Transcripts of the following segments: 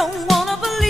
don't wanna believe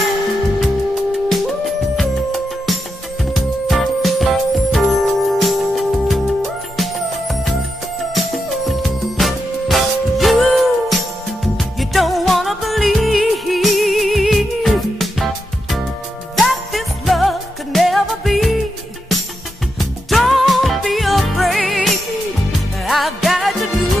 You.